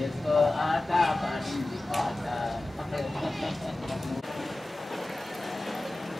इसको आता पानी दिखाता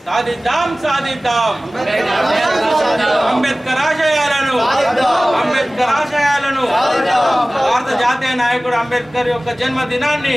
సాధిద్దాం సాధిద్దాం అంబేద్కర్ ఆశయాలను నాయకుడు అంబేద్కర్ యొక్క జన్మదినాన్ని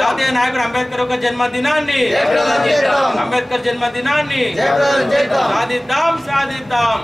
జాతీయ నాయకుడు అంబేద్కర్ యొక్క జన్మదినాన్ని అంబేద్కర్ జన్మదినాన్ని సాధిద్దాం సాధిద్దాం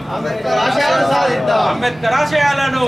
అంబేద్కర్ ఆశయాలను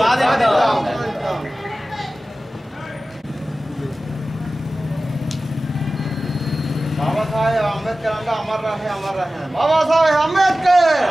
బాబాసాహెబ్ అంబేద్కర్ అంటే అమర్ రహే అమర్ రహే బాబాసాహెబ్ అంబేద్కర్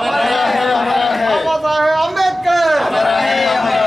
బాబాసాహెబ్ అంబేద్కర్ బాబాసాహెబ్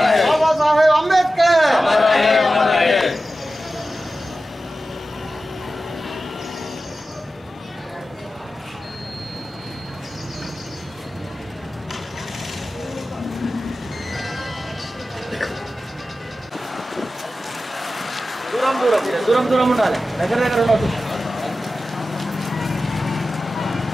దూరం దూరం దూరం దూరం ఉండాలి దగ్గర దగ్గర ఉండదు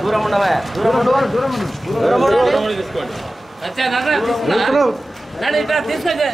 దూరం ఉండవా దూరం ఉండవాలి దూరం దూరం ఉండాలి తీసుకోండి అచ్చా నాన్న తీసుకున్నా నన్ను ఇట్లా తీసుకొచ్చే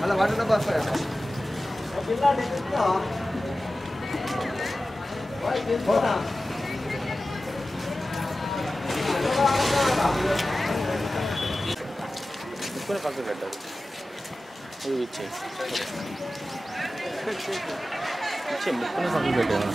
మళ్ళీ వాటిలో బస్ ముక్కుని పక్కకు పెట్టారు ఇవి ఇచ్చే ఇచ్చే ముక్కుని పక్కకు పెట్టాను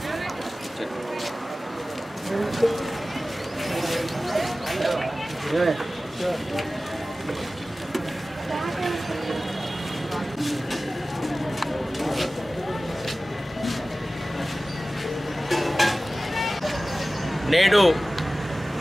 నేడు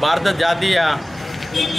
భారత జాతీయ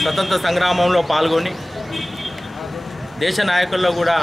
స్వతంత్ర సంగ్రామంలో పాల్గొని దేశ నాయకుల్లో కూడా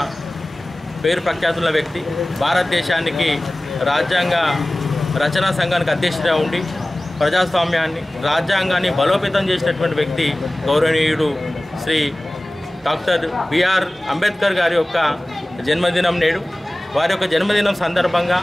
పేరు ప్రఖ్యాతుల వ్యక్తి. భారతదేశానికి రాజ్యాంగ రచనా సంఘానికి అధ్యక్షుడిగా ఉండి ప్రజాస్వామ్యాన్ని రాజ్యాంగాన్ని బలోపేతం చేసినటువంటి వ్యక్తి గౌరవనీయుడు Shri doctor B R Ambedkar గారి యొక్క జన్మదినం నేడు. వారి యొక్క జన్మదినం సందర్భంగా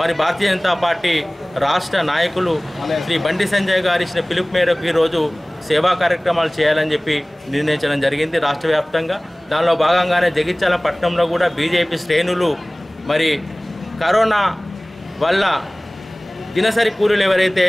మరి భారతీయ జనతా పార్టీ రాష్ట్ర నాయకులు శ్రీ బండి సంజయ్ గారు ఇచ్చిన పిలుపు మేరకు ఈరోజు సేవా కార్యక్రమాలు చేయాలని చెప్పి నిర్ణయించడం జరిగింది రాష్ట్ర వ్యాప్తంగా. దానిలో భాగంగానే జగిత్యాల పట్టణంలో కూడా బీజేపీ శ్రేణులు మరి కరోనా వల్ల దినసరి కూలీలు ఎవరైతే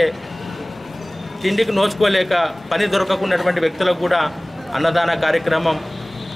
తిండికి నోచుకోలేక పని దొరకకున్నటువంటి వ్యక్తులకు కూడా అన్నదాన కార్యక్రమం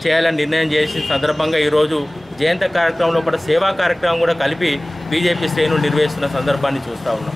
చేయాలని నిర్ణయం చేసిన సందర్భంగా ఈరోజు జయంత కార్యక్రమంలో కూడా సేవా కార్యక్రమం కూడా కలిపి బీజేపీ శ్రేణులు నిర్వహిస్తున్న సందర్భాన్ని చూస్తూ ఉన్నాం.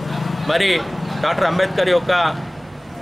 మరి డాక్టర్ అంబేద్కర్ యొక్క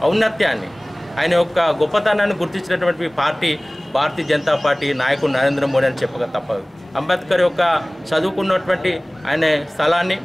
ఔన్నత్యాన్ని ఆయన యొక్క గొప్పతనాన్ని గుర్తించినటువంటి పార్టీ భారతీయ జనతా పార్టీ నాయకుడు నరేంద్ర మోడీ అని చెప్పక తప్పదు. అంబేద్కర్ యొక్క చదువుకున్నటువంటి ఆయన స్థలాన్ని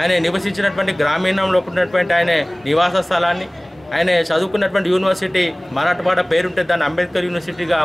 ఆయన నివసించినటువంటి గ్రామీణంలో ఉన్నటువంటి ఆయన నివాస స్థలాన్ని ఆయన చదువుకున్నటువంటి యూనివర్సిటీ మరాఠవాడ పేరుంటే దాన్ని అంబేద్కర్ యూనివర్సిటీగా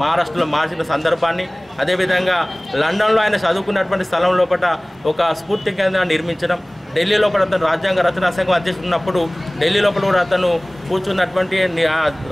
మహారాష్ట్రలో మార్చిన సందర్భాన్ని అదేవిధంగా లండన్లో ఆయన చదువుకున్నటువంటి స్థలం లోపల ఒక స్ఫూర్తి కేంద్రాన్ని నిర్మించడం ఢిల్లీ లోపల అతను రాజ్యాంగ రచనా సంఘం అధ్యక్షుడు ఉన్నప్పుడు ఢిల్లీ లోపల కూడా అతను కూర్చున్నటువంటి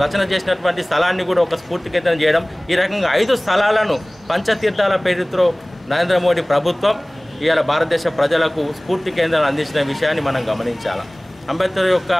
రచన చేసినటువంటి స్థలాన్ని కూడా ఒక స్ఫూర్తి కేంద్రం చేయడం. ఈ రకంగా ఐదు స్థలాలను పంచతీర్థాల పేరుతో నరేంద్ర మోడీ ప్రభుత్వం ఇవాళ భారతదేశ ప్రజలకు స్ఫూర్తి కేంద్రాలు అందించిన విషయాన్ని మనం గమనించాలి. అంబేద్కర్ యొక్క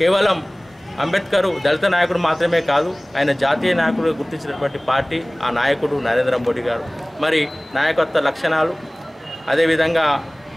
కేవలం అంబేద్కర్ దళిత నాయకుడు మాత్రమే కాదు ఆయన జాతీయ నాయకుడు గుర్తించినటువంటి పార్టీ ఆ నాయకుడు నరేంద్ర మోడీ గారు. మరి నాయకత్వ లక్షణాలు అదేవిధంగా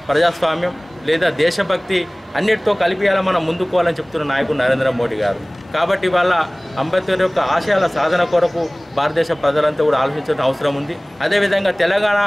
ప్రజాస్వామ్యం లేదా దేశభక్తి అన్నిటితో కలిపియాల మనం ముందుకోవాలని చెప్తున్న నాయకుడు నరేంద్ర మోడీ గారు. కాబట్టి వాళ్ళ అంబేద్కర్ యొక్క ఆశయాల సాధన కొరకు భారతదేశ ప్రజలంతా కూడా ఆలోచించాల్సిన అవసరం ఉంది. అదేవిధంగా తెలంగాణ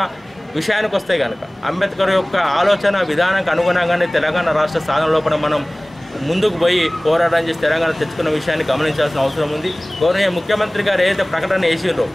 విషయానికి వస్తే కనుక అంబేద్కర్ యొక్క ఆలోచన విధానానికి అనుగుణంగానే తెలంగాణ రాష్ట్ర సాధన లోపల మనం ముందుకు పోయి పోరాటం చేసి తెలంగాణ తెచ్చుకున్న విషయాన్ని గమనించాల్సిన అవసరం ఉంది. గౌరవ ముఖ్యమంత్రి గారు ఏదైతే ప్రకటన వేసిండ్రో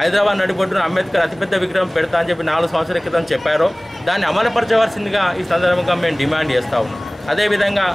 హైదరాబాద్ నడిబొడ్డున అంబేద్కర్ అతిపెద్ద విగ్రహం పెడతా అని చెప్పి నాలుగు సంవత్సరాల క్రితం చెప్పారో. దాన్ని అమలుపరచవలసిందిగా ఈ సందర్భంగా మేము డిమాండ్ చేస్తూ ఉన్నాం. అదేవిధంగా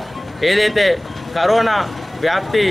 ఏదైతే కరోనా వ్యాప్తి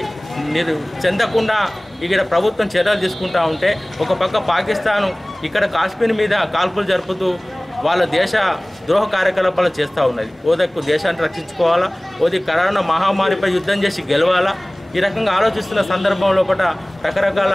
నిర్ చెందకుండా ఇక్కడ ప్రభుత్వం చర్యలు తీసుకుంటా ఉంటే ఒక పక్క పాకిస్తాను ఇక్కడ కాశ్మీర్ మీద కాల్పులు జరుపుతూ వాళ్ళ దేశ ద్రోహ కార్యకలాపాలు చేస్తూ ఉన్నది. ఓదక్కు దేశాన్ని రక్షించుకోవాలా? ఓది కరోనా మహమ్మారిపై యుద్ధం చేసి గెలవాలా? ఈ రకంగా ఆలోచిస్తున్న సందర్భంలో కూడా రకరకాల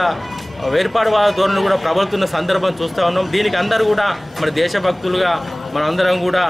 వేర్పాటువాద ధోరణులు కూడా ప్రబలుతున్న సందర్భం చూస్తూ ఉన్నాం. దీనికి అందరూ కూడా మన దేశభక్తులుగా మనందరం కూడా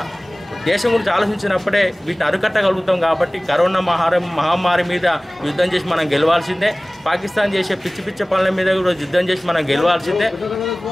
దేశం గురించి ఆలోచించినప్పుడే వీటిని అరికట్టగలుగుతాం కాబట్టి కరోనా మహార మహమ్మారి మీద యుద్ధం చేసి మనం గెలవాల్సిందే. పాకిస్తాన్ చేసే పిచ్చి పిచ్చి పనుల మీద కూడా యుద్ధం చేసి మనం గెలవాల్సిందే.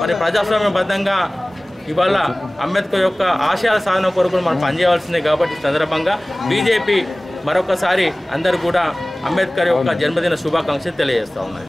మరి ప్రజాస్వామ్యబద్ధంగా ఇవాళ అంబేద్కర్ యొక్క ఆశయాల సాధన కొరకు మనం పనిచేయవలసిందే కాబట్టి సందర్భంగా బీజేపీ మరొకసారి అందరూ కూడా అంబేద్కర్ యొక్క జన్మదిన శుభాకాంక్షలు తెలియజేస్తూ ఉన్నాయి